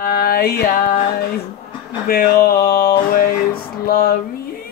I, I will always love you.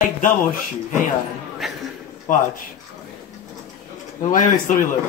Like double shoot. Hang on. Watch. Why do I still be looking?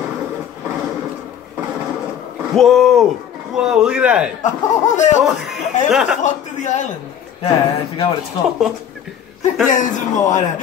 Whoa! Whoa, look at that! Oh, they almost, oh. I almost walked through the island. Yeah, I forgot what it's called. yeah, this is Moana.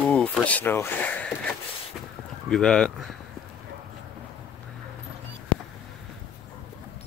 Ooh, for snow. Look at that.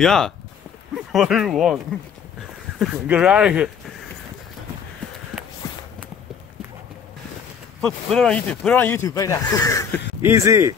Yeah. what do you want? Get out of here. Put, put it on YouTube. Put it on YouTube right now. Easy.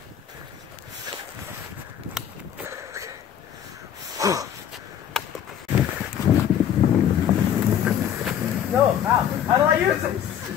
No, how? How do I use this?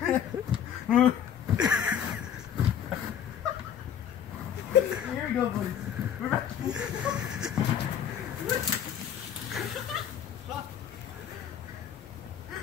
Here we go, boys. We're back.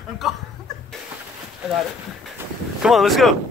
I'm going. I got it. Come on, let's go.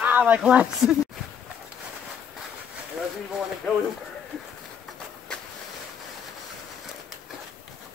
Ah, my glasses. It doesn't even want to go.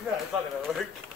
yeah, it's not gonna work.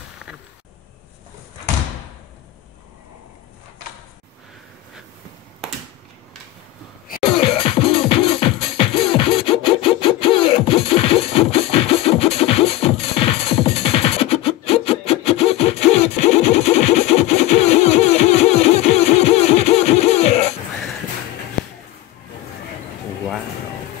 know.